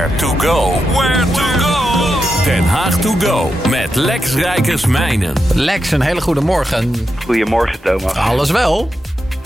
Where to go. Where to go. Den Haag to go met Lex Rijkersmijnen. Lex, een hele goede morgen. Goedemorgen, Thomas. Alles wel?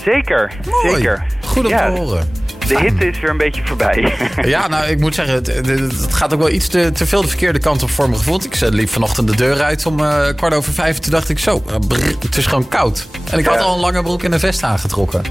Zeker, Mooi. zeker. Goed om Ja, te horen. De hitte is weer een beetje voorbij. Ja, nou, ik moet zeggen, het, gaat ook wel iets te, te veel de verkeerde kant op voor me gevoeld. Ik zet liep vanochtend de deur uit om eh, kwart over vijf. Toen dacht ik zo, eh, brrr, het is gewoon koud. En ik had al een lange broek en een vest aangetrokken.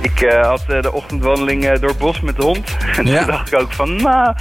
Ik eh, had eh, de ochtendwandeling eh, door het bos met de hond. En Ja. toen dacht ik ook van, nou,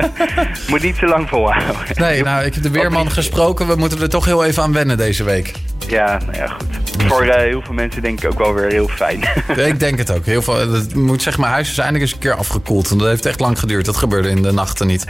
moet niet te lang volhouden. Nee, nou, ik heb de weerman gesproken. We moeten er toch heel even aan wennen deze week. Ja, nou ja, goed. Voor heel veel mensen denk ik ook wel weer heel fijn. Ik denk het ook. Heel veel, het moet zeg maar, huis is eindelijk eens een keer afgekoeld. En dat heeft echt lang geduurd. Dat gebeurde in de nachten niet.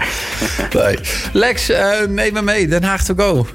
Nee. Lex, neem me mee. Den Haag to go.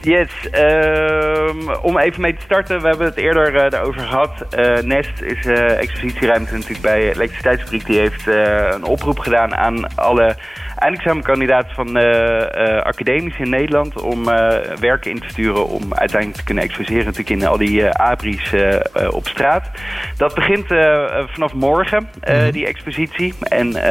Yes, ehm, om even mee te starten, we hebben het eerder eh, daarover gehad. Eh, Nest is eh, expositieruimte natuurlijk bij Elektriciteitsfabriek. Die heeft eh, een oproep gedaan aan alle eindexamenkandidaten van eh eh academies in Nederland... om eh werken in te sturen om uiteindelijk te kunnen exposeren natuurlijk in al die eh, abris eh, eh, op straat. Dat begint eh, eh, vanaf morgen, eh, die expositie. En eh,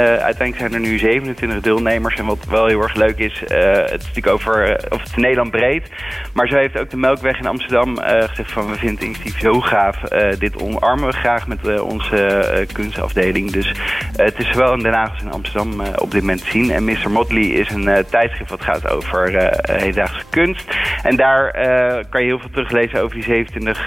uiteindelijk zijn er nu 27 deelnemers. En wat wel heel erg leuk is, eh, het is natuurlijk over, eh, of het is Nederland breed. Maar zo heeft ook de Melkweg in Amsterdam eh, gezegd van we vinden het initiatief zo gaaf. eh, dit omarmen we graag met eh, onze eh, kunstafdeling. Dus eh, het is zowel in Den Haag als in Amsterdam eh, op dit moment te zien. En Mr. Motley is een eh, tijdschrift wat gaat over eh, hedendaagse kunst. En daar eh, kan je heel veel teruglezen over die 27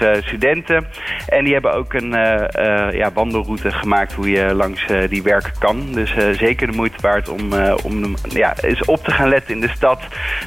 eh, studenten. En die hebben ook een eh, eh, ja, wandelroute gemaakt hoe je langs eh, die werken kan. Dus eh, zeker de moeite waard om, eh, om ja, eens op te gaan letten in de stad.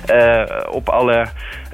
eh, op alle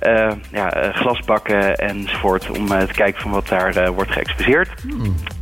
eh, ja, eh, glasbakken enzovoort. Om eh, te kijken van wat daar wordt geëxposeerd.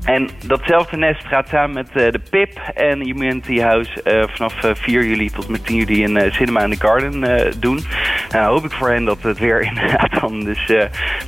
En datzelfde nest gaat samen met de PIP en Humanity House vanaf eh, 4 juli tot met 10 juli een eh, Cinema in the Garden doen. Nou hoop ik voor hen dat het weer inderdaad dan dus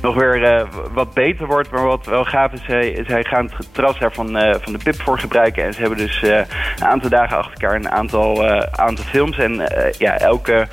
nog weer wat beter wordt. Maar wat wel gaaf is, zij, gaan het terras daarvan eh, van de PIP voor gebruiken. En ze hebben dus een aantal dagen achter elkaar een aantal, aantal films. En ja, elke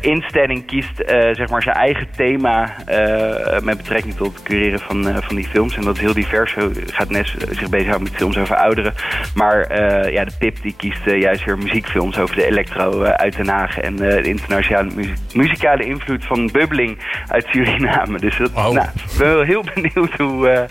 instelling kiest zeg maar zijn eigen thema eh, met betrekking tot het cureren van, eh, van die films. En dat is heel divers. Zo gaat Nes zich bezighouden met films over ouderen. Maar eh, ja, de PIP die kiest juist weer muziekfilms over de electro uit Den Haag. En de internationale mu- muzikale invloed van bubbeling uit Suriname. Dus dat, Oh. nou, ik ben wel heel benieuwd hoe,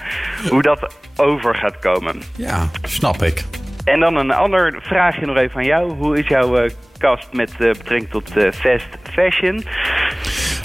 hoe dat over gaat komen. Ja, snap ik. En dan een ander vraagje nog even aan jou. Hoe is jouw eh, kast met betrekking tot eh, fast fashion?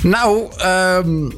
Nou, ehm,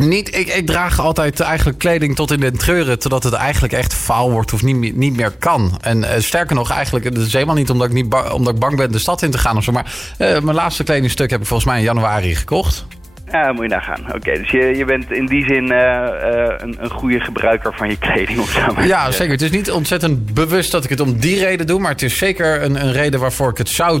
niet, ik, ik draag altijd eigenlijk kleding tot in de treuren... totdat het eigenlijk echt faal wordt of niet, meer- niet meer kan. En eh, sterker nog, eigenlijk, het is helemaal niet omdat ik, niet omdat ik bang ben de stad in te gaan of zo... maar eh, mijn laatste kledingstuk heb ik volgens mij in januari gekocht. Ja, moet je nagaan. Oké, dus je, je bent in die zin eh, een, een goede gebruiker van je kleding of zo. maar Ja, zeker. Het is niet ontzettend bewust dat ik het om die reden doe... maar het is zeker een, een reden waarvoor ik het zou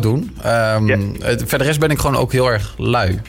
doen. Ja. het- Verder rest ben ik gewoon ook heel erg lui.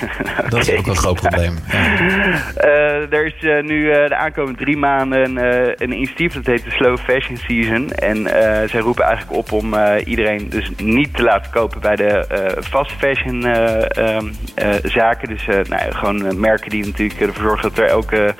Dat is ook een groot probleem. Eh, er is eh, nu eh, de aankomende drie maanden een initiatief dat heet de Slow Fashion Season. En zij roepen eigenlijk op om iedereen dus niet te laten kopen bij de fast fashion eh, ehm, eh, zaken. Dus nou, gewoon merken die natuurlijk ervoor zorgen dat er elke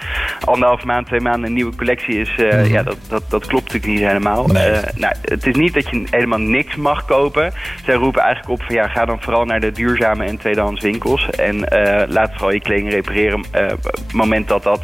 anderhalf maand, twee maanden een nieuwe collectie is. Eh, Ja, dat, dat, dat klopt natuurlijk niet helemaal. Nee. Eh, nou, het is niet dat je helemaal niks mag kopen. Zij roepen eigenlijk op van ja, ga dan vooral naar de duurzame en tweedehands winkels. En eh, laat vooral je kleding repareren eh, op het moment dat dat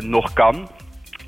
nog kan.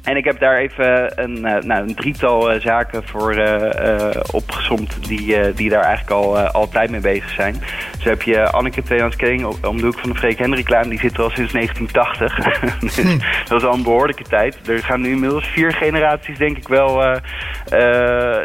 En ik heb daar even een, eh, nou, een drietal eh, zaken voor eh, opgesomd die, die daar eigenlijk al altijd mee bezig zijn. Zo heb je Anneke op- om de hoek van de Freek Hendriklaan. Die zit er al sinds 1980. dus dat is al een behoorlijke tijd. Er gaan nu inmiddels vier generaties denk ik wel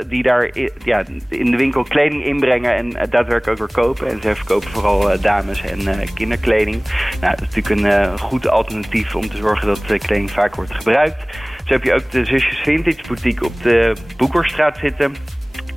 die daar ja, in de winkel kleding inbrengen en daadwerkelijk ook weer kopen. En ze verkopen vooral dames en kinderkleding. Nou, dat is natuurlijk een goed alternatief om te zorgen dat kleding vaak wordt gebruikt. Zo heb je ook de Zusjes Vintage Boutique op de Boekerstraat zitten.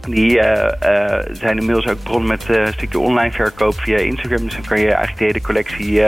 Die eh, eh, zijn inmiddels ook begonnen met eh, een stukje online verkoop via Instagram. Dus dan kan je eigenlijk de hele collectie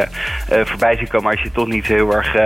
voorbij zien komen als je toch niet heel erg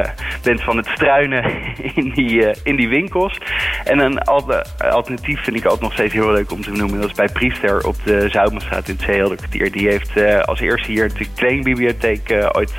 bent van het struinen in die, in die winkels. En een al- alternatief vind ik altijd nog steeds heel leuk om te noemen. Dat is bij Priester op de Zoumenstraat in het Zeehelderkwartier. Die heeft als eerste hier de kledingbibliotheek ooit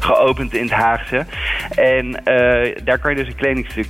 geopend in het Haagse. En daar kan je dus een kledingstuk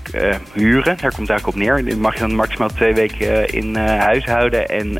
huren. Daar komt het eigenlijk op neer. Die mag je dan maximaal twee weken in huis huishouden. En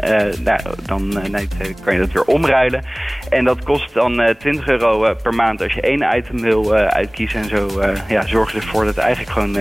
nou, dan nee, kan je dat weer omruilen. En dat kost dan 20 euro per maand als je één item wil uitkiezen. En zo ja, zorgen ze ervoor dat eigenlijk gewoon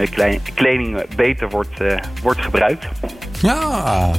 kleding beter wordt, wordt gebruikt. Ja,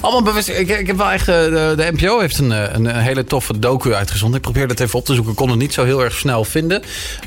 allemaal bewust. Ik, ik heb wel echt. De, de NPO heeft een, een, hele toffe docu uitgezonden. Ik probeerde het even op te zoeken. kon het niet zo heel erg snel vinden.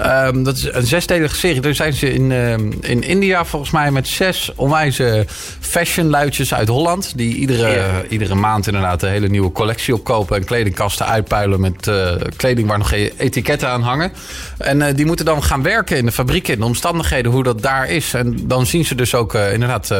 Um, dat is een zesdelige serie. Daar zijn ze in, um, in India volgens mij met zes onwijze fashionluidjes uit Holland. Die iedere, iedere maand inderdaad een hele nieuwe collectie opkopen. En kledingkasten uitpuilen met uh, kleding waar nog geen etiketten aan hangen. En uh, die moeten dan gaan werken in de fabriek in de omstandigheden hoe dat daar is. En dan zien ze dus ook inderdaad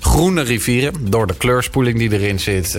groene rivieren door de kleurspoeling die erin zit.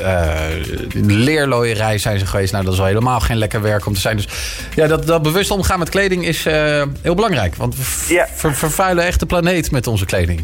leerlooierij zijn ze geweest. Nou, dat is al helemaal geen lekker werk om te zijn. Dus ja, dat, dat bewust omgaan met kleding is heel belangrijk. Want we ver vervuilen echt de planeet met onze kleding.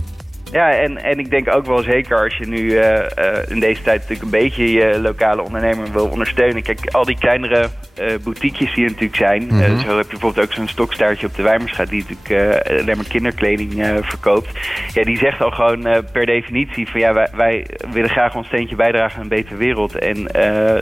Ja, en, en ik denk ook wel zeker als je nu uh, uh, in deze tijd natuurlijk een beetje je lokale ondernemer wil ondersteunen. Kijk, al die kleinere uh, boutiquejes die er natuurlijk zijn. Mm -hmm. zo heb je bijvoorbeeld ook zo'n stokstaartje op de Wijmersstraat die natuurlijk alleen maar kinderkleding verkoopt. Ja, die zegt al gewoon per definitie van ja, wij, wij, willen graag ons steentje bijdragen aan een betere wereld. En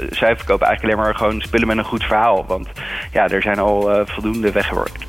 zij verkopen eigenlijk alleen maar gewoon spullen met een goed verhaal. Want ja, er zijn al voldoende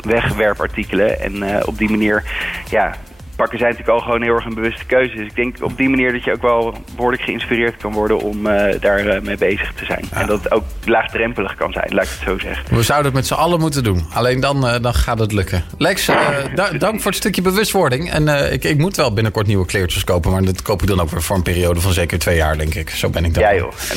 wegwerpartikelen. En op die manier, ja, pakken zijn natuurlijk al gewoon heel erg een bewuste keuze. Dus ik denk op die manier dat je ook wel behoorlijk geïnspireerd kan worden om uh, daar uh, mee bezig te zijn. Ja. En dat het ook laagdrempelig kan zijn, laat ik het zo zeggen. We zouden het met z'n allen moeten doen. Alleen dan, uh, dan gaat het lukken. Lex, da dank voor het stukje bewustwording. En ik, ik moet wel binnenkort nieuwe kleertjes kopen. Maar dat koop ik dan ook weer voor een periode van zeker twee jaar, denk ik. Zo ben ik dan. Ja joh. En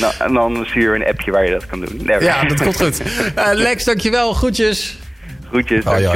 dan, en dan stuur je een appje waar je dat kan doen. Never. Ja, dat komt goed. Lex, dankjewel. Groetjes. Groetjes, dankjewel.